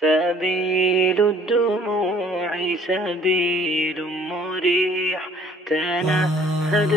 سبيل الدموع سبيل مريح. تنهد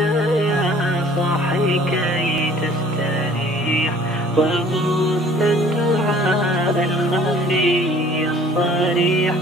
يا صاحي كي تستريح. وبث الدعاء الخفي الصريح.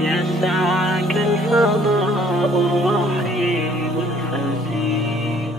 يسعك الفضاء الرحيم الفسيح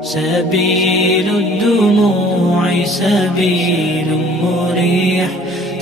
سبيل الدموع سبيل مريح.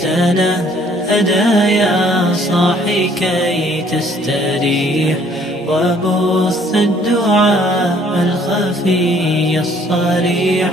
تنهد يا صاحي كي تستريح. وبث الدعاء الخفي الصريح.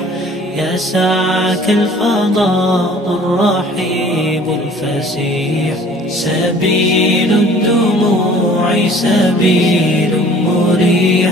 يسعك الفضاء الرحيب الفسيح. سبيل الدموع سبيل مريح.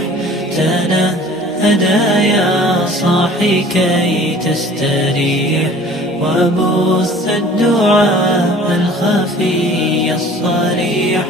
تنهد يا صاحي كي تستريح. وبث الدعاء الخفي الصريح.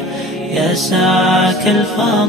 يسعك الفضل.